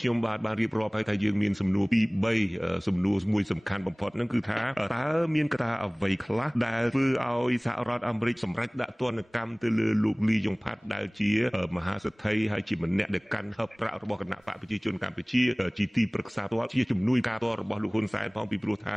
ខ្ញុំបាទបានរៀបរាប់ហើយថាយើងមានសំណួរពី3សំណួរមួយសំខាន់បំផុតហ្នឹងគឺថាតើមានកត្តាអ្វីខ្លះដែលធ្វើឲ្យសហរដ្ឋអាមេរិកសម្រេចដាក់ទណ្ឌកម្មទៅលើលោកលីយ៉ុងផាត់ដែលជា មហាសេដ្ឋីហើយជាម្នាក់ដែលកាន់ហឹបប្រាក់របស់គណៈបកប្រជាជនកម្ពុជាជាទីប្រឹក្សាផ្ទាល់ជាជំនួយការផ្ទាល់របស់លោកហ៊ុនសែនផងពីព្រោះថា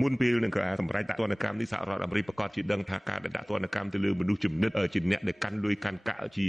មុនពេលនឹងការសម្រេចដាក់ទណ្ឌកម្មនេះសហរដ្ឋអាមេរិកប្រកាសជាដឹងថាការដាក់ទណ្ឌកម្មទៅលើមនុស្សចំណិតជាអ្នកដែលកាន់លុយកាន់កាក់ជា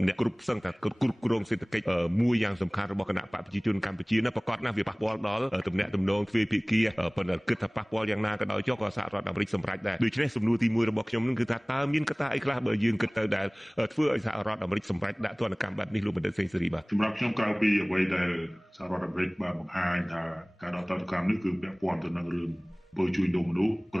អ្នកគ្រប់សឹងតែគ្រប់គ្រងសេដ្ឋកិច្ចមួយយ៉ាងសំខាន់របស់គណៈបកប្រជាជនកម្ពុជានោះប្រកាសណាស់វាប៉ះពាល់ដល់ទំនាក់ទំនងទ្វេភាគីប៉ុន្តែគិតថាប៉ះពាល់យ៉ាងណាក៏ដោយចុះក៏សហរដ្ឋអាមេរិកសម្រេចដែរដូច្នេះសំណួរទី1របស់ខ្ញុំនឹងគឺថាតើមានកត្តាអីខ្លះបើយើងគិតទៅដែលធ្វើឲ្យសហរដ្ឋអាមេរិកសម្រេចដាក់ទណ្ឌកម្មបែបនេះលោកបណ្ឌិតសេងសេរីបាទសម្រាប់ខ្ញុំក្រៅពីអ្វីដែលសហរដ្ឋអាមេរិកបានបង្ហាញថាការដាក់ទណ្ឌកម្មនេះគឺពាក់ព័ន្ធទៅនឹងរឿង ធ្វើជួយដុំមនុស្សប្រ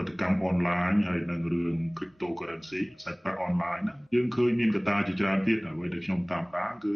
តិកម្មអនឡាញហើយនឹងរឿង cryptocurrency សាច់ប្រាក់អនឡាញណាយើងឃើញមានកត្តាជាច្រើនទៀតអ្វីដែលខ្ញុំតាមដានគឺ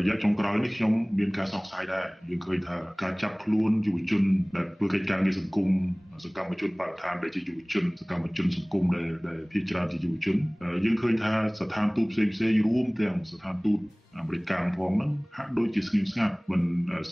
រយៈចុងក្រោយនេះខ្ញុំមានការសង្ស័យដែរយើងឃើញថាការចាប់ខ្លួនយុវជនដែលធ្វើកិច្ចការងារសង្គមសកម្មជនបរិស្ថានដែលជាយុវជនសកម្មជនសង្គមដែលដែលភាគច្រើនជាយុវជនយើងឃើញថាស្ថានទូតផ្សេងផ្សេងរួមទាំងស្ថានទូត អាមេរិកកាំងផងហ្នឹងហាក់ដូចជាស្ងៀមស្ងាត់មិន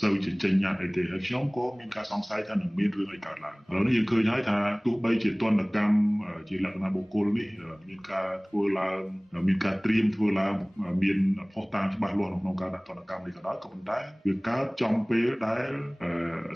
សូវជាចេញញត្តិអីទេហើយខ្ញុំក៏មានការសង្ស័យថានឹងមានរឿងអីកើតឡើងឥឡូវនេះយើងឃើញហើយថាទោះបីជាទណ្ឌកម្មជាលក្ខណៈបុគ្គលនេះមានការធ្វើឡើងមានការត្រៀមធ្វើឡើងមានផុសតាងច្បាស់លាស់ក្នុងការដាក់ទណ្ឌកម្មនេះក៏ដោយក៏ប៉ុន្តែវាកើតចំពេលដែល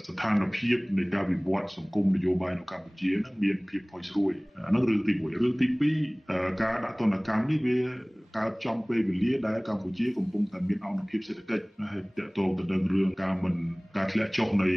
ស្ថានភាពនៃការវិវត្តសង្គមនយោបាយនៅកម្ពុជានឹងមានភាពផុយស្រួយអានឹងរឿងទី1រឿងទី2ការដាក់ទណ្ឌកម្មនេះវា កើតចំពេលវេលាដែលកម្ពុជាកំពុងតែមានអនុភាពសេដ្ឋកិច្ចហើយតកតងទៅនឹងរឿងការមិនការធ្លាក់ចុះនៃ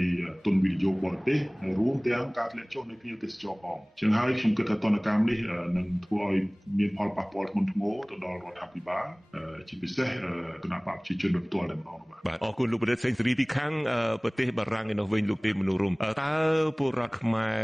ទុនវិនិយោគបរទេសហើយរួមទាំងការធ្លាក់ចុះនៃភ្ញៀវទេសចរផងចឹងហើយខ្ញុំគិតថាតនកម្មនេះនឹងធ្វើឲ្យមានផលប៉ះពាល់ធ្ងន់ធ្ងរទៅដល់រដ្ឋាភិបាលជាពិសេសគណៈបកប្រជាជនផ្ទាល់តែម្ដងបាទអរគុណលោកប្រធានសេងសេរីពីខាងប្រទេសបារាំងឯនោះវិញលោកទេមនុរុំតើពលរដ្ឋខ្មែរ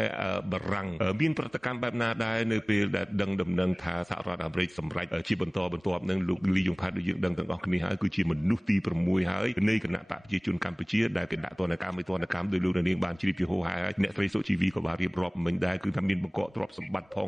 បារាំងមានប្រតិកម្មបែបណាដែរនៅពេលដែលដឹងដំណឹងថាសហរដ្ឋអាមេរិកសម្រេចជាបន្តបន្ទាប់នឹងលោកលីយ៉ុងផាត់ដូចយើងដឹងទាំងអស់គ្នាហើយគឺជាមនុស្សទី6ហើយនៃគណៈបកប្រជាជនកម្ពុជាដែលគេដាក់ទណ្ឌកម្មទណ្ឌកម្មដោយលោកនាងបានជ្រាបជាហោហែហើយអ្នកស្រីសុជីវីក៏បានរៀបរាប់មិញដែរគឺថាមានបង្កក់ទ្រព្យសម្បត្តិផង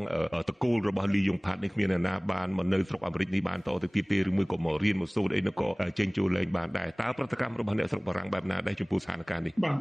តកូលរបស់លីយ៉ុងផាត់នេះគ្មានអ្នកណាបានមកនៅស្រុកអាមេរិកនេះបានតទៅទៀតទេឬមួយក៏មករៀនមកសូត្រអីនោះក៏ចេញចូលលេងបានដែរតើប្រតិកម្មរបស់អ្នកស្រុកបារាំងបែបណាដែរចំពោះស្ថានភាពនេះបាទ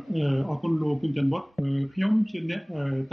អរគុណលោកគុណច័ន្ទវត្តខ្ញុំជាអ្នក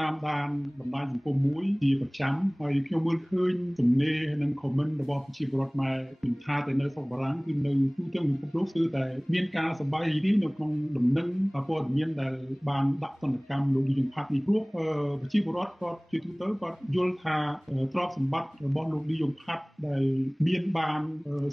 តាមដានបណ្ដាញសង្គមមួយជាប្រចាំហើយខ្ញុំមើលឃើញទំនេរនិង comment របស់ប្រជាពលរដ្ឋខ្មែរមិនថាតែនៅស្រុកបារាំងគឺនៅទូទាំងពិភពលោកគឺតែមានការសប្បាយរីករាយនៅក្នុងដំណឹងព័ត៌មានដែលបានដាក់សន្តិកម្មលោកយីងផាត់នេះព្រោះប្រជាពលរដ្ឋគាត់ជាទូទៅគាត់យល់ថាទ្រព្យសម្បត្តិរបស់លោកលីយ៉ុងផាត់ដែលមានបាន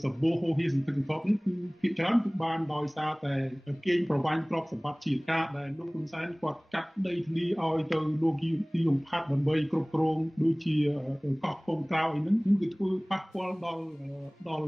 សម្បូរហូរហៀសសន្ធឹកសន្ធាប់នេះគឺភាគច្រើនគឺបានដោយសារតែគេងប្រវ័ញ្ចទ្រព្យសម្បត្តិជាតិការដែលលោកហ៊ុនសែនគាត់កាត់ដីធ្លីឲ្យទៅលោកលីយ៉ុងផាត់ដើម្បីគ្រប់គ្រងដូចជាកោះកុំក្រៅអីហ្នឹងគឺធ្វើប៉ះពាល់ដល់ដល់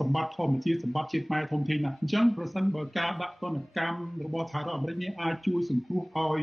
សម្បត្តិធម្មជាតិសម្បត្តិជាតិខ្មែរធំធេងណាស់អញ្ចឹងប្រសិនបើការដាក់ទណ្ឌកម្មរបស់សហរដ្ឋអាមេរិកនេះអាចជួយសង្គ្រោះឲ្យ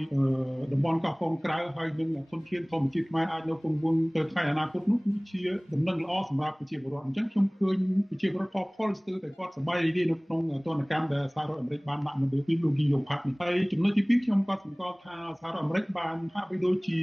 តំបន់កោះកុងក្រៅហើយនឹងធនធានធម្មជាតិខ្មែរអាចនៅគង់វង្សទៅថ្ងៃអនាគតនោះគឺជាដំណឹងល្អសម្រាប់ប្រជាពលរដ្ឋអញ្ចឹងខ្ញុំឃើញប្រជាពលរដ្ឋផលស្ទើរតែគាត់សប្បាយរីករាយនៅក្នុងទណ្ឌកម្មដែលសហរដ្ឋអាមេរិកបានដាក់មកលើពីលោកយីយ៉ូផាត់នេះហើយចំណុចទី2ខ្ញុំក៏សម្គាល់ថាសហរដ្ឋអាមេរិកបានហាក់បីដូចជា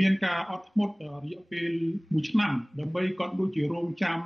មានការអត់ធ្មត់រយៈពេល1ឆ្នាំដើម្បីគាត់ដូចជារងចាំ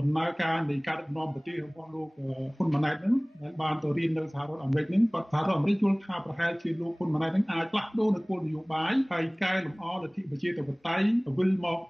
ដំណើរការនៃការដឹកនាំប្រទេសរបស់លោកហ៊ុនម៉ាណែតហ្នឹងដែលបានទៅរៀននៅសហរដ្ឋអាមេរិកហ្នឹងគាត់សហរដ្ឋអាមេរិកយល់ថាប្រហែលជាលោកហ៊ុនម៉ាណែតហ្នឹងអាចផ្លាស់ប្ដូរនៅគោលនយោបាយហើយកែលម្អលទ្ធិប្រជាធិបតេយ្យវិលមក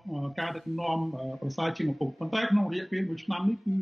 ការដឹកនាំប្រសើរជាងឪពុកប៉ុន្តែក្នុងរយៈពេល1ឆ្នាំនេះគឺ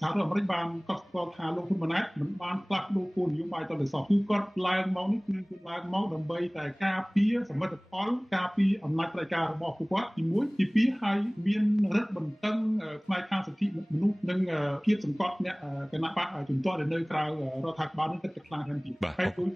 សហរដ្ឋអាមេរិកបានកត់ស្គាល់ថាលោកហ៊ុនម៉ាណែតមិនបានផ្លាស់ប្ដូរគោលនយោបាយតទៅសោះគឺគាត់ឡើងមកនេះគឺគាត់ឡើងមកដើម្បីតែការពារសមិទ្ធផលការពារអំណាចប្រជាការរបស់ពួកគាត់ទី1ទី2ហើយមានរឹតបន្តឹងផ្នែកខាងសិទ្ធិមនុស្សនិងគៀបសង្កត់អ្នកគណៈបកជំទាស់ដែលនៅក្រៅរដ្ឋាភិបាលនេះគិតតែខ្លាំង hơn ទៀតហើយដូច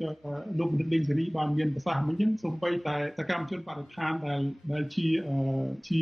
លោកបណ្ឌិតលេងសេរីបានមានប្រសាសន៍មិញអញ្ចឹងសូម្បីតែសកម្មជនបរិស្ថានដែលដែលជាជា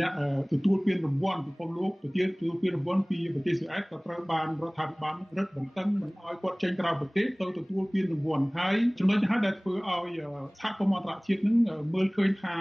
អ្នកទទួលពានរង្វាន់ពិភពលោកទទួលទទួលពានរង្វាន់ពីប្រទេសស៊ុយអែតក៏ត្រូវបានរដ្ឋាភិបាលរឹតបន្តឹងមិនឲ្យគាត់ចេញក្រៅប្រទេសទៅទទួលពានរង្វាន់ហើយចំណុចនេះហើយដែលធ្វើឲ្យសហគមន៍អន្តរជាតិនឹងមើលឃើញថារ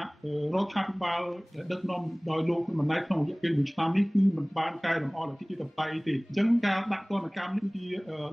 ដ្ឋាភិបាលដឹកនាំដោយលោកហ៊ុនម៉ាណែតក្នុងរយៈពេល1ឆ្នាំនេះគឺមិនបានកែលម្អលទ្ធិជាតិបតៃទេអញ្ចឹងការដាក់ទណ្ឌកម្មនេះគឺជា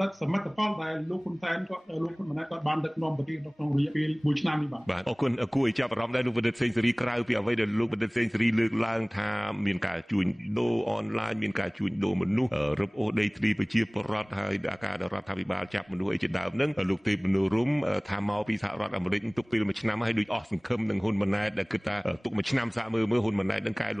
លទ្ធសមិទ្ធផលដែលលោកហ៊ុនសែែនគាត់លោកហ៊ុនម៉ាណែតគាត់បានដឹកនាំប្រទេសក្នុងរយៈពេលមួយឆ្នាំនេះបាទបាទអរគុណគួរឲ្យចាប់អារម្មណ៍ដែរលោកបណ្ឌិតសេងសេរីក្រៅពីអ្វីដែលលោកបណ្ឌិតសេងសេរីលើកឡើងថាមានការជួញដូរអនឡាញមានការជួញដូរមនុស្សរឹបអូសដីធ្លីប្រជាពលរដ្ឋហើយការរដ្ឋាភិបាលចាប់មនុស្សអីជាដើមហ្នឹងលោកទេពមនុស្សរុំថាមកពីសហរដ្ឋអាមេរិកទុកពេលមួយឆ្នាំហើយដូចអស់សង្ឃឹមនឹងហ៊ុនម៉ាណែតដែលគិតថាទុកមួយឆ្នាំសាកមើលមើលហ៊ុនម៉ាណែតនឹងកែល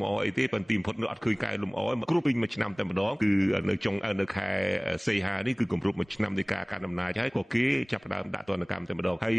ម្អអីទេប៉ុន្តែទីបំផុតនៅអត់ឃើញកែលម្អគ្រប់ពេញមួយឆ្នាំតែម្ដងគឺនៅចុងនៅខែសីហានេះគឺគម្រប់មួយឆ្នាំនៃការកាន់អំណាចហើយក៏គេចាប់ផ្ដើមដាក់ទណ្ឌកម្មតែម្ដងហើយ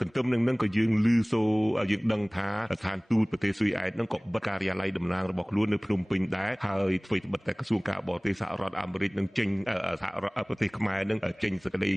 ទន្ទឹមនឹងនឹងក៏យើងឮសូរយើងដឹងថាស្ថានទូតប្រទេសស៊ុយអែតនឹងក៏បិទការិយាល័យតំណាងរបស់ខ្លួននៅភ្នំពេញដែរហើយធ្វើត្បិតតែក្រសួងការបរទេសសហរដ្ឋអាមេរិកនឹងចេញសហរដ្ឋប្រទេសខ្មែរនឹងចេញសេចក្តី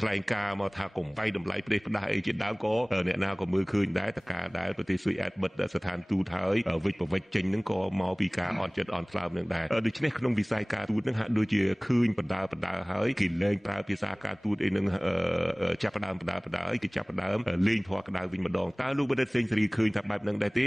ថ្លែងការណ៍មកថាកុំវាយតម្លៃប្រទេសផ្ដាស់អីជាដើមក៏អ្នកណាក៏មើលឃើញដែរតការដែលប្រទេសស៊ុយអែតបិទស្ថានទូតហើយវិច្ចប្រវិច្ចចេញនឹងក៏មកពីការអន់ចិត្តអន់ថ្លើមនឹងដែរដូច្នេះក្នុងវិស័យការទូតនឹងហាក់ដូចជាឃើញបណ្ដាបណ្ដាហើយគេលែងប្រើភាសាការទូតអីនឹងចាប់ផ្ដើមបណ្ដាបណ្ដាហើយគេចាប់ផ្ដើមលេងធរក្តៅវិញម្ដងតើលោកបណ្ឌិតសេងសេរីឃើញថាបែបហ្នឹងដែរទេ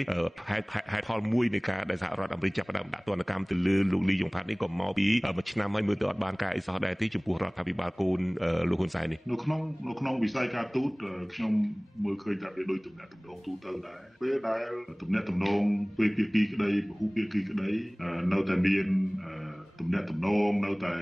ហេតុហេតុផលមួយនៃការដែលសហរដ្ឋអាមេរិកចាប់ផ្ដើមដាក់ទណ្ឌកម្មទៅលើលោកលីយ៉ុងផាត់នេះក៏មកពីមួយឆ្នាំហើយមើលទៅអត់បានការអីសោះដែរទេចំពោះរដ្ឋាភិបាលកូនលោកហ៊ុនសែននេះនៅក្នុងនៅក្នុងវិស័យការទូតខ្ញុំមើលឃើញថាវាដូចទំនាក់ទំនងទូទៅដែរពេលដែលទំនាក់ទំនងពេលភាគីក្តីពហុភាគីក្តីនៅតែមានទំនាក់ទំនងនៅតែ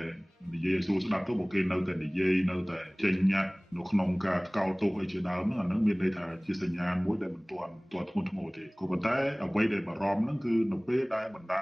និយាយសួរស្ដាប់ទៅមកគេនៅតែនិយាយនៅតែចេញញត្តិនៅក្នុងការថ្កោលទោសអីជាដើមហ្នឹងអាហ្នឹងមានន័យថាជាសញ្ញាណមួយដែលមិនទាន់ទាន់ធ្ងន់ធ្ងរទេក៏ប៉ុន្តែអ្វីដែលបារម្ភហ្នឹងគឺនៅពេលដែលបណ្ដា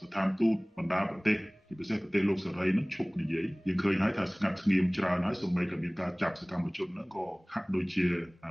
ស្ថានទូតបណ្ដាប្រទេសជាពិសេសប្រទេសលោកសេរីនឹងឈប់និយាយយើងឃើញហើយថាស្ងាត់ស្ងៀមច្រើនហើយសូម្បីតែមានការចាប់សកម្មជនហ្នឹងក៏ហាក់ដូចជា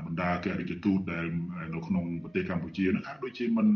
បណ្ដាអគ្គរដ្ឋទូតដែលនៅក្នុងប្រទេសកម្ពុជាហ្នឹងហាក់ដូចជាមិន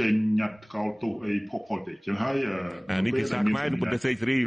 ចេញញត្តិថ្កោលទោសអីផុសផុលទេចឹងហើយនេះភាសាខ្មែរនៅប្រទេសសេរី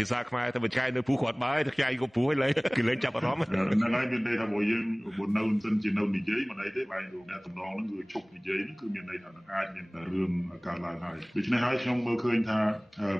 ភាសាខ្មែរតែបច្ចេកនៅពុះគាត់បាយតែខ្ចៃក៏ពុះហើយគេលែងចាប់អារម្មណ៍ហ្នឹងហើយមានន័យថាបើយើងបើនៅសិនជានៅនិយាយមិនអីទេបែរលោកអ្នកតំណងហ្នឹងគឺឈប់និយាយហ្នឹងគឺមានន័យថានឹងអាចមានរឿងកើតឡើងហើយដូច្នេះហើយខ្ញុំមើលឃើញថា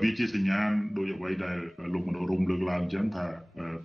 វាជាសញ្ញាណដោយអ្វីដែលលោកមនោរមលើកឡើងអញ្ចឹងថា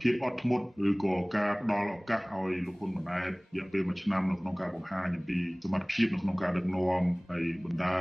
ភាពអត់ធ្មត់ឬក៏ការផ្ដល់ឱកាសឲ្យលោកហ៊ុនម៉ាណែតរយៈពេលមួយឆ្នាំនៅក្នុងការបង្ហាញអំពីសមត្ថភាពនៅក្នុងការដឹកនាំហើយបណ្ដា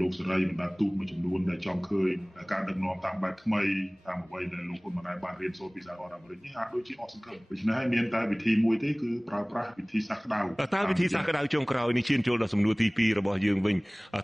លោកសេរីបណ្ដាទូតមួយចំនួនដែលចង់ឃើញការដឹកនាំតាមបែបថ្មីតាមអ្វីដែលលោកហ៊ុនម៉ាណែតបានរៀនសូត្រពីសហរដ្ឋអាមេរិកនេះអាចដូចជាអស់សង្ឃឹមដូច្នេះហើយមានតែវិធីមួយទេគឺប្រើប្រាស់វិធីសាស្ត្រក្តៅតើវិធីសាស្ត្រក្តៅចុងក្រោយនេះឈានចូលដល់សំណួរទី2របស់យើងវិញ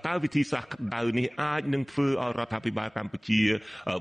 តើវិធីសាស្ត្រក្តៅនេះអាចនឹងធ្វើឲ្យរដ្ឋាភិបាលកម្ពុជា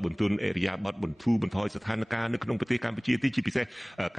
បន្ទន់អេរិយាប័តបន្ធូរបន្ថយស្ថានភាពនៅក្នុងប្រទេសកម្ពុជាទីជាពិសេស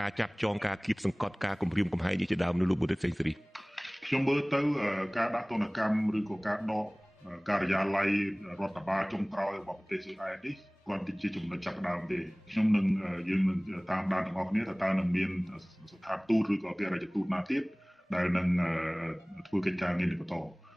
ការចាប់ចងការគៀបសង្កត់ការគម្រាមកំហែងជាដើមនៅលោកបុរិទ្ធសេងសេរីខ្ញុំមើលទៅការដាក់ទណ្ឌកម្មឬក៏ការដកការិយាល័យរដ្ឋបាលចុងក្រោយរបស់ប្រទេសស៊ុយអែតនេះ គាត់តិចជាចំណុចចាប់ដើមទេខ្ញុំនឹងយើងនឹងតាមដានទាំងអស់គ្នាថាតើនឹងមានស្ថាបទូតឬក៏អគ្គរដ្ឋទូតណាទៀតដែលនឹងធ្វើកិច្ចការងារនេះបន្ត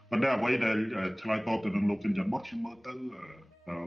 ប៉ុន្តែអ្វីដែលឆ្លើយតបទៅនឹងលោកជិនច័ន្ទបុតខ្ញុំមើលទៅ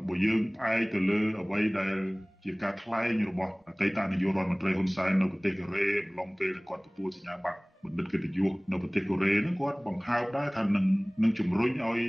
បើយើងផ្អែកទៅលើអ្វីដែល ជាការថ្លែងរបស់អតីតនាយករដ្ឋមន្ត្រីហ៊ុនសែននៅប្រទេសកូរ៉េអំឡុងពេលដែលគាត់ទទួលសញ្ញាបត្របណ្ឌិតកិត្តិយសនៅប្រទេសកូរ៉េហ្នឹងគាត់បង្ហើបដែរថានឹងនឹងជំរុញឲ្យ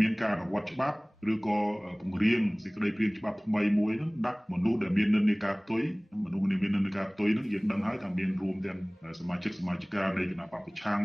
មានការអនុវត្តច្បាប់ ឬក៏ពង្រៀងសេចក្តីព្រាងច្បាប់ថ្មីមួយហ្នឹងដាក់មនុស្សដែលមាននិន្នាការផ្ទុយមនុស្សដែលមាននិន្នាការផ្ទុយហ្នឹងយើងដឹងហើយថាមានរួមទាំងសមាជិកសមាជិកានៃគណៈបព្វប្រឆាំង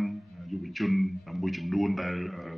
យុវជនមួយចំនួនដែល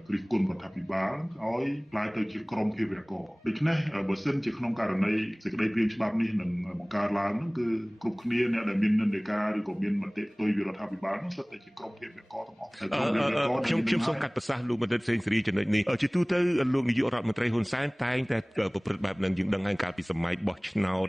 គ្រិះគុណរដ្ឋាភិបាលឲ្យក្លាយទៅជាក្រុមភេរវករដូច្នេះបើសិនជាក្នុងករណីសេចក្តីព្រាងច្បាប់នេះនឹងបង្កើតឡើងហ្នឹងគឺគ្រប់គ្នាអ្នកដែលមាននិន្នាការឬក៏មានមតិផ្ទុយពីរដ្ឋាភិបាលហ្នឹងសុទ្ធតែជាក្រុមភេរវករទាំងអស់ក្រុមភេរវករខ្ញុំខ្ញុំសូមកាត់ប្រសាសន៍លោកបណ្ឌិតសេងសេរីចំណុចនេះជាទូទៅលោកនាយករដ្ឋមន្ត្រីហ៊ុនសែនតែងតែប្រព្រឹត្តបែបហ្នឹងយើងដឹងហើយកាលពីសម័យបោះឆ្នោត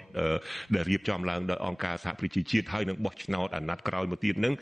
ដែលរៀបចំឡើងដោយអង្គការសហប្រជាជាតិហើយនឹងបោះឆ្នោតអាណត្តិក្រោយមកទៀតហ្នឹង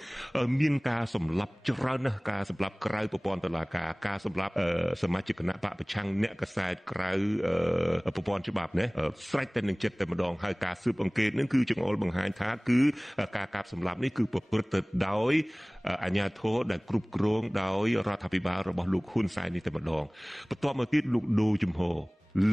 មានការសម្លាប់ច្រើនណាស់ការសម្លាប់ក្រៅប្រព័ន្ធតុលាការការសម្លាប់សមាជិកគណៈបកប្រឆាំងអ្នកកសែតក្រៅប្រព័ន្ធច្បាប់ណាស្រេចតែនឹងចិត្តតែម្ដងហើយការស៊ើបអង្កេតហ្នឹងគឺចង្អុលបង្ហាញថាគឺការកាប់សម្លាប់នេះគឺប្រព្រឹត្តទៅដោយអាញាធរដែលគ្រប់គ្រងដោយរដ្ឋាភិបាលរបស់លោកហ៊ុនសែននេះតែម្ដងបន្ទាប់មកទៀតលោកដូជំហរ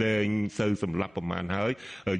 លែងសូវសម្លាប់ប្រមាណហើយ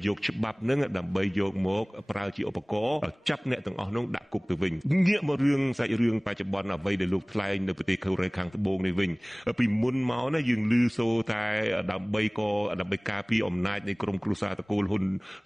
យកច្បាប់នឹងដើម្បីយកមកប្រើជាឧបករណ៍ចាប់អ្នកទាំងអស់នោះដាក់គុកទៅវិញងាកមករឿងសាច់រឿងបច្ចុប្បន្នអ្វីដែលលោកថ្លែងនៅប្រទេសកូរ៉េខាងត្បូងនេះវិញពីមុនមកណាយើងឮសូរតែដើម្បីក៏ដើម្បីការពារអំណាចនៃក្រមគ្រួសារតកូលហ៊ុន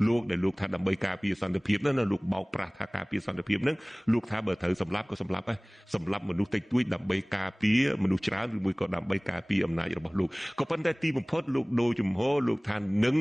លោកដែលលោកថាដើម្បីការពារសន្តិភាពនោះណាលោកបោកប្រាស់ថាការពារសន្តិភាពនឹងលោកថាបើត្រូវសម្លាប់ក៏សម្លាប់ដែរសម្លាប់មនុស្សតិចតួចដើម្បីការពារមនុស្សច្រើនឬមួយក៏ដើម្បីការពារអំណាចរបស់លោកក៏ប៉ុន្តែទីបំផុតលោកដូជជំហរលោកថានឹង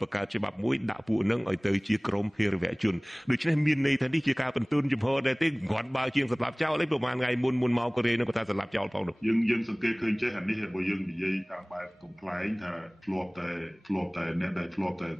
បង្កើតច្បាប់មួយដាក់ពួកនឹងឲ្យទៅជាក្រមភេរវជនដូច្នេះមានន័យថានេះជាការបន្ទូនជំហរដែរទេគាត់បើជាងសម្រាប់ចោលឯប្រហែលថ្ងៃមុនមុនមកកូរ៉េនឹងគាត់ថាសម្រាប់ចោលផងនោះយើងយើងសង្កេតឃើញចេះអានេះបើយើងនិយាយតាមបែបកំ pl ែងថាធ្លាប់តែធ្លាប់តែអ្នកដែលធ្លាប់តែ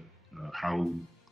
ហៅ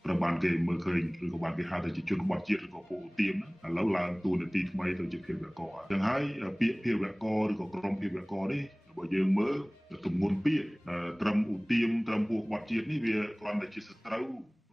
ត្រូវបានគេមើលឃើញឬក៏បានគេហៅថាជាជនបទជាតិឬក៏ពួកទៀមឥឡូវឡើងតួនាទីថ្មីទៅជាភាវកអញ្ចឹងហើយពាក្យភាវកឬក៏ក្រុមភាវកនេះបើយើងមើលទំនួនពាក្យត្រឹមឧទាមត្រឹមពួកបទជាតិនេះវាគ្រាន់តែជាសត្រូវ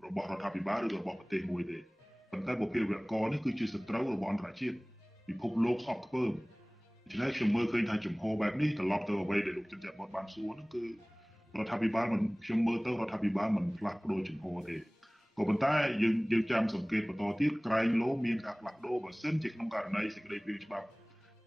របស់រដ្ឋាភិបាលឬរបស់ប្រទេសមួយទេប៉ុន្តែបុព្វភាវកនេះគឺជាសត្រូវរបស់អន្តរជាតិពិភពលោកស្អប់ខ្ពើមដូច្នេះខ្ញុំមើលឃើញថាចំហបែបនេះត្រឡប់ទៅអ្វីដែលលោកចិនចាត់បតបានសួរនោះគឺរដ្ឋាភិបាលមិនខ្ញុំមើលទៅរដ្ឋាភិបាលមិនផ្លាស់ប្ដូរចំហទេ ក៏ប៉ុន្តែយើងយើងចាំសង្កេតបន្តទៀតក្រែងលោមានការផ្លាស់ប្ដូរបើសិនជាក្នុងករណីសេចក្តីព្រាងច្បាប់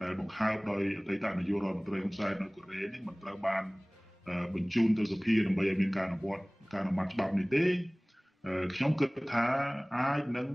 ដែលបង្ហើបដោយអតីតនាយករដ្ឋមន្ត្រីហ៊ុនសែននៅកូរ៉េនេះមិនត្រូវបានបញ្ជូនទៅសភាដើម្បីឲ្យមានការអនុវត្តការអនុម័តច្បាប់នេះទេខ្ញុំគិតថាអាចនឹង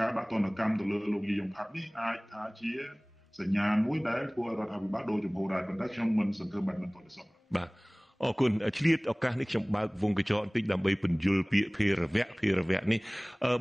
ការដាក់ទណ្ឌកម្មទៅលើលោកយីយ៉ុងផាត់នេះអាចថាជាសញ្ញាមួយដែលធ្វើឲ្យរដ្ឋាភិបាលដូរចំហដែរប៉ុន្តែខ្ញុំមិនសង្ឃឹមបែបនោះទេសោះបាទ អរគុណឆ្លៀតឱកាសនេះខ្ញុំបើកវងកញ្ចក់បន្តិចដើម្បីពន្យល់ពាក្យភេរវៈភេរវៈនេះ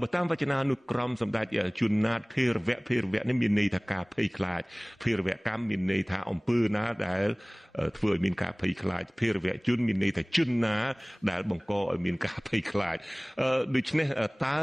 បើតាមវចនានុក្រមសម្ដេចជួនណាតភេរវៈភេរវៈនេះមានន័យថាការភ័យខ្លាចភេរវកម្មមានន័យថាអំពើណាដែល ធ្វើឲ្យមានការភ័យខ្លាចភេរវជនមានន័យថាជនណា ដែលបង្កឲ្យមានការភ័យខ្លាចដូច្នេះតើ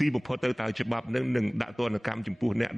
ទីបំផុតទៅតើច្បាប់នឹងនឹងដាក់ទណ្ឌកម្មចំពោះអ្នក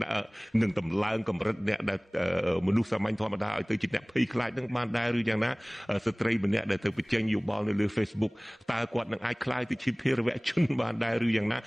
នឹងតម្លើងកម្រិតអ្នកដែលមនុស្សសាមញ្ញធម្មតាឲ្យទៅជាអ្នកភ័យខ្លាចនឹងបានដែរឬយ៉ាងណាស្ត្រីម្នាក់ដែលទៅបញ្ចេញយោបល់នៅលើ Facebook តើគាត់នឹងអាចខ្លាយទៅជាភេរវជនបានដែរឬយ៉ាងណា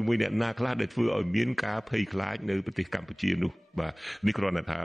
ឬមួយអ្នកណាខ្លះដែលធ្វើឲ្យមានការភ័យខ្លាចនៅប្រទេសកម្ពុជានោះ បាទនេះគ្រាន់តែថា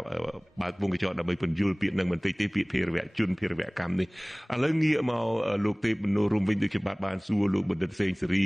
បើកវងកញ្ចក់ដើម្បីពន្យល់ពាក្យនឹងបន្តិចទេពាក្យភារវៈជនភារវកម្មនេះឥឡូវងាកមកលោកទេពមនុស្សរួមវិញដូចជាបាទបានសួរលោកបណ្ឌិតសេងសេរី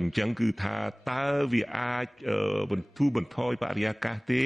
អញ្ចឹងគឺថាតើវាអាចបន្ធូរបន្ថយបរិយាកាសទេ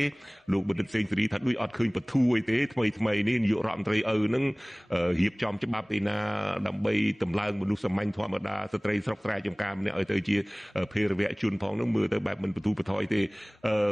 លោកបណ្ឌិតសេងសេរីថាដូចអត់ឃើញបន្ធូរអីទេថ្មីថ្មីនេះនាយករដ្ឋមន្ត្រីឪនឹងរៀបចំច្បាប់ឯណាដើម្បីតម្លើងមនុស្សសាមញ្ញធម្មតាស្ត្រីស្រុកស្រែចំការម្នាក់ឲ្យទៅជាភារវៈជនផងនឹងមើលទៅបែបមិនបន្ធូរបន្ថយទេ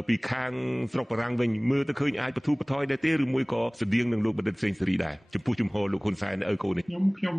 ពីខាងស្រុកបារាំងរាំងវិញមើលទៅឃើញអាចបទូបថយដែរទេឬមួយក៏ស្តៀងនឹងលោកបណ្ឌិតសេងសេរីដែរចំពោះជំហរលោកហ៊ុនសែនឪកូននេះខ្ញុំខ្ញុំ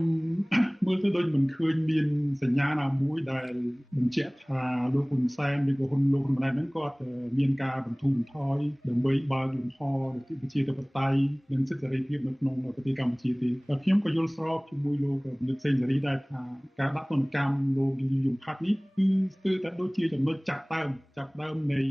មើលទៅដូចមិនឃើញមានសញ្ញាណាមួយដែលបញ្ជាក់ថាលោកហ៊ុនសែនឬក៏ហ៊ុនលោកហ៊ុនម៉ាណែតហ្នឹងគាត់មានការបន្ធូរបន្ថយដើម្បីបើកលំហលទ្ធិប្រជាធិបតេយ្យនិងសិទ្ធិសេរីភាពនៅក្នុងប្រទេសកម្ពុជាទេតែខ្ញុំក៏យល់ស្របជាមួយលោកបណ្ឌិតសេងសេរីដែរថាការដាក់ទណ្ឌកម្មលោកយីយងផាត់នេះគឺស្ទើរតែដូចជាចំណុចចាប់ដើមចាប់ដើមនៃ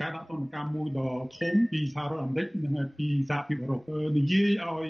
ការដាក់ទណ្ឌកម្មមួយដ៏ធំពីសហរដ្ឋអាមេរិកនិងពីសហភាពអឺរ៉ុបនិយាយឲ្យ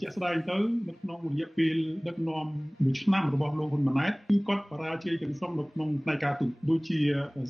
ជាក់ស្ដែងទៅនៅក្នុងរយៈពេលដឹកនាំមួយឆ្នាំរបស់លោកហ៊ុនម៉ាណែតគឺគាត់បរាជ័យទាំងស្រុងនៅក្នុងផ្នែកការទូតដូចជា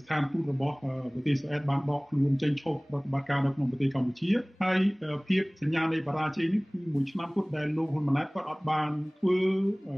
ស្ថានទូតរបស់ប្រទេសស្អែតបានដកខ្លួនចេញឈប់ប្រតិបត្តិការនៅក្នុងប្រទេសកម្ពុជាហើយភាពសញ្ញានៃបរាជ័យនេះគឺមួយឆ្នាំពុតដែលលោកហ៊ុនម៉ាណែតគាត់អត់បានធ្វើ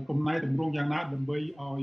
កំណែតម្រង់យ៉ាងណាដើម្បីឲ្យ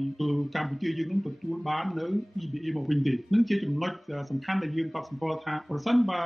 កម្ពុជាយើងនឹងទទួលបាននៅ EBA មកវិញទេនឹងជាចំណុចសំខាន់ដែលយើងកត់សម្គាល់ថាប្រសិនបើ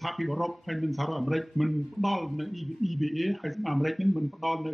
សហភាពអឺរ៉ុបហើយនិងសហរដ្ឋអាមេរិកមិនផ្ដល់នៅ EBA ហើយអាមេរិកនឹងមិនផ្ដល់នៅ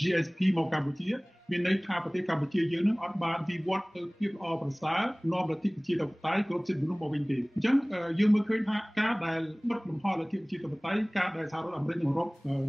GSP មកកម្ពុជា មានន័យថាប្រទេសកម្ពុជាយើងនឹងអត់បានវិវត្តទៅភាពល្អប្រសើរនាំលទ្ធិប្រជាធិបតេយ្យគ្រប់សិទ្ធិមនុស្សមកវិញទេអញ្ចឹងយើងមើលឃើញថាការដែលបិទលំហលទ្ធិប្រជាធិបតេយ្យការដែលសហរដ្ឋអាមេរិកនិងអឺរ៉ុប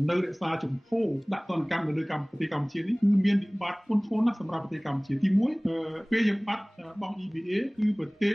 នៅរក្សាជំហរដាក់ទណ្ឌកម្មនៅលើកម្ពុជាកម្ពុជានេះគឺមានវិបត្តិធ្ងន់ធ្ងរណាស់សម្រាប់ប្រទេសកម្ពុជាទី1ពេលយើងបាត់បង់ EBA គឺប្រទេស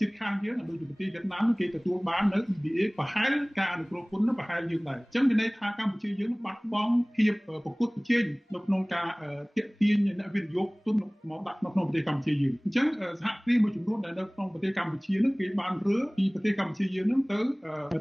ជិតខាងយើងដូចជាប្រទេសវៀតណាមគេទទួលបាននៅ EBA ប្រហែលការអនុគ្រោះពន្ធប្រហែលយើងដែរអញ្ចឹងមានន័យថាកម្ពុជាយើងបាត់បង់ភាពប្រកួតប្រជែងនៅក្នុងការទាក់ទាញអ្នកវិនិយោគទុនមកដាក់នៅក្នុងប្រទេសកម្ពុជាយើងអញ្ចឹងសហគ្រាសមួយចំនួនដែលនៅក្នុងប្រទេសកម្ពុជានឹងគេបានរើពីប្រទេសកម្ពុជាយើងនឹងទៅ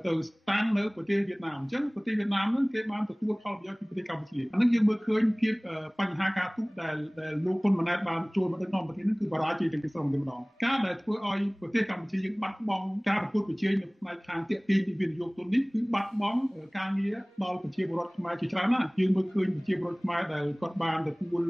ទៅតាំងនៅប្រទេសវៀតណាមអញ្ចឹងប្រទេសវៀតណាមនឹងគេបានទទួលផលប្រយោជន៍ពីប្រទេសកម្ពុជាអានឹងយើងមើលឃើញភាពបញ្ហាការទូតដែលដែលលោកហ៊ុនម៉ាណែតបានចូលមកដឹកនាំប្រទេសនឹងគឺបរាជ័យទាំងស្រុងតែម្ដងការដែលធ្វើឲ្យប្រទេសកម្ពុជាយើងបាត់បង់ការប្រកួតប្រជែងនៅផ្នែកខាងទាក់ទាញទីវិនិយោគទុននេះគឺបាត់បង់ការងារដល់ប្រជាពលរដ្ឋខ្មែរជាច្រើនណាស់យើងមើលឃើញប្រជាពលរដ្ឋខ្មែរដែលគាត់បានទទួល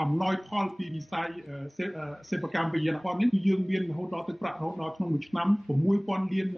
អំណោយផលពីវិស័យសេដ្ឋកម្មវិញ្ញាណបត្រនេះគឺយើងមានរហូតដល់ទឹកប្រាក់រហូតដល់ក្នុងមួយឆ្នាំ6000លាន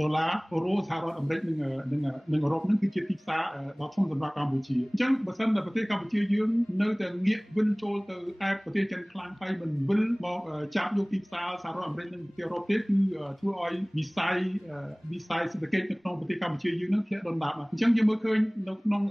ដុល្លារអឺរ៉ូសហរដ្ឋអាមេរិកនិងនិងនិងអឺរ៉ុបនឹងគឺជាទីផ្សារដ៏ធំសម្រាប់កម្ពុជាអញ្ចឹងបើសិនតែប្រទេសកម្ពុជាយើងនៅតែងាកវិលចូលទៅឯប្រទេសចិនខ្លាំងហើយមិនវិលមកចាប់យកទីផ្សារសហរដ្ឋអាមេរិកនិងប្រទេសអឺរ៉ុបទេគឺធ្វើឲ្យវិស័យវិស័យសេដ្ឋកិច្ចនៅក្នុងប្រទេសកម្ពុជាយើងនឹងធ្លាក់ដុនដាបអញ្ចឹងយើងមើលឃើញនៅក្នុង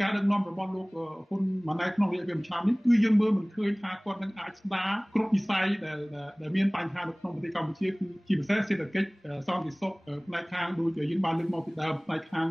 ការដឹកនាំរបស់លោកហ៊ុនម៉ាណែតក្នុងរយៈពេល1ឆ្នាំនេះគឺយើងមើលមិនឃើញថាគាត់នឹងអាចស្ដារគ្រប់វិស័យដែលដែលមានបញ្ហានៅក្នុងប្រទេសកម្ពុជាគឺជាពិសេសសេដ្ឋកិច្ចសន្តិសុខផ្នែកខាងដូចយើងបានលើកមកពីដើមផ្នែកខាង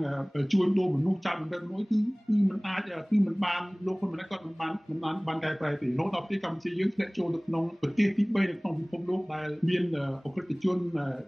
ជួញដូរមនុស្សចាប់មិនដឹងមួយគឺគឺមិនអាចគឺមិនបានលោកហ៊ុនម៉ាណែតគាត់មិនបានមិនបានបានកែប្រែទេរហូតដល់ប្រទេសកម្ពុជាយើងធ្លាក់ចូលទៅក្នុងប្រទេសទី3នៅក្នុងពិភពលោកដែលមានអក្រិតជន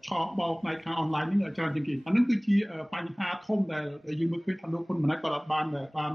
ឆោបោកផ្នែកខាងអនឡាញនេះច្រើនជាងគេអានឹងគឺជាបញ្ហាធំដែលយើងមើលឃើញថាលោកហ៊ុនម៉ាណែតគាត់បានបាន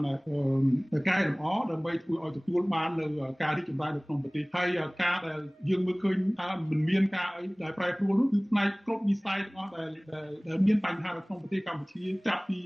កែលម្អដើម្បីធ្វើឲ្យទទួលបាននៅការរីកចម្រើននៅក្នុងប្រទេសហើយការដែលយើងមើលឃើញថាមិនមានការអីដែលប្រែប្រួលនោះគឺផ្នែកគ្រប់វិស័យទាំងអស់ដែលដែលមានបញ្ហានៅក្នុងប្រទេសកម្ពុជាចាប់ពី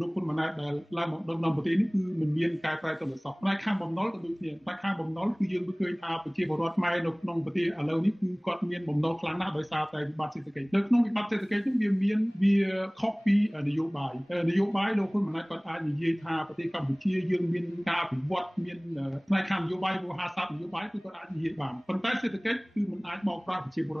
លោកហ៊ុនម៉ាណែតដែលឡើងមកដឹកនាំប្រទេសនេះគឺមិនមានកែប្រែទៅលើសោះផ្នែកខាងបំណុលក៏ដូចគ្នាផ្នែកខាងបំណុលគឺយើងមើលឃើញថាប្រជាពលរដ្ឋខ្មែរនៅក្នុងប្រទេសឥឡូវនេះគឺគាត់មានបំណុលខ្លាំងណាស់ដោយសារតែវិបត្តិសេដ្ឋកិច្ចនៅក្នុងវិបត្តិសេដ្ឋកិច្ចនេះវាមានវាខុសពីនយោបាយនយោបាយលោកហ៊ុនម៉ាណែតគាត់អាចនិយាយថាប្រទេសកម្ពុជាយើងមានការវិវត្តមានផ្នែកខាងនយោបាយវោហារស័ព្ទនយោបាយគឺគាត់អាចនិយាយបានប៉ុន្តែសេដ្ឋកិច្ចគឺមិនអាចបោកប្រាស់ប្រជាពលរ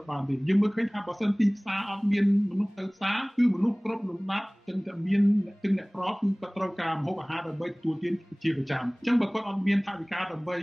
ដ្ឋបានទេយើងមើលឃើញថាបើសិនទីផ្សារអត់មានមនុស្សទៅផ្សារគឺមនុស្សគ្រប់លំដាប់ចឹងតែមានចឹងអ្នកប្រគឺគាត់ត្រូវការម្ហូបអាហារដើម្បីទទួលទានជាប្រចាំអញ្ចឹងបើគាត់អត់មានថវិកាដើម្បី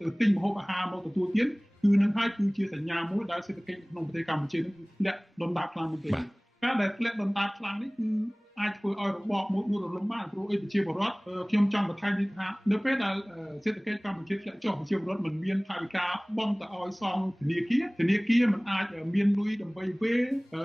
ទៅទិញម្ហូបអាហារមកទទួលទានគឺនឹងហើយគឺជាសញ្ញាមួយដែលសេដ្ឋកិច្ចក្នុងប្រទេសកម្ពុជានឹងធ្លាក់ដុនដាបខ្លាំងមែនទែនការដែលធ្លាក់ដុនដាបខ្លាំងនេះគឺ អាចធ្វើឲ្យរបបមួយមួយរលំបានព្រោះអីប្រជាពលរដ្ឋខ្ញុំចង់បន្ថែមនេះថានៅពេលដែលសេដ្ឋកិច្ចកម្ពុជាធ្លាក់ចុះប្រជាពលរដ្ឋមិនមានថវិកាបង់ទៅឲ្យសងធនាគារធនាគារមិនអាចមានលុយដើម្បីវេ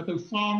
ទៅសង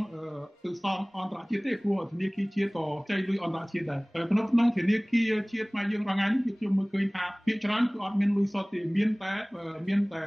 ទៅសងអន្តរជាតិទេព្រោះធនាគារជាតិក៏ចៃលុយអន្តរជាតិដែរក្នុងក្នុងធនាគារជាតិមកយើងរងថ្ងៃនេះខ្ញុំមើលឃើញថាភាគច្រើនគឺអត់មានលុយសុទ្ធទេមានតែមានតែ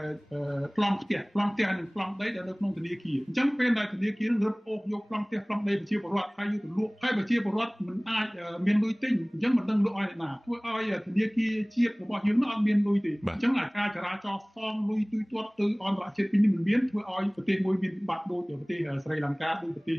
ប្លង់ផ្ទះប្លង់ផ្ទះនិងប្លង់ដីដែលនៅក្នុងធនាគារអញ្ចឹងពេលដែលធនាគាររឹបអូសយកប្លង់ផ្ទះប្លង់ដីប្រជាពលរដ្ឋហើយយកទៅលក់ហើយប្រជាពលរដ្ឋមិនអាចមានលុយទិញអញ្ចឹងមិនដឹងលក់ឲ្យអ្នកណាធ្វើឲ្យធនាគារជាតិរបស់យើងនោះអត់មានលុយទេអញ្ចឹងអាការចរាចរណ៍សងលុយទូទាត់ទៅអន្តរជាតិពីនេះមិនមានធ្វើឲ្យប្រទេសមួយមានវិបត្តិដូចប្រទេសស្រីលង្កាដូចប្រទេស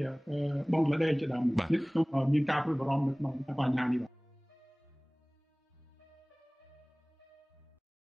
បង់ក្លាដេសជាដើមនេះខ្ញុំមានការព្រួយបារម្ភនៅក្នុងបញ្ហានេះបាទ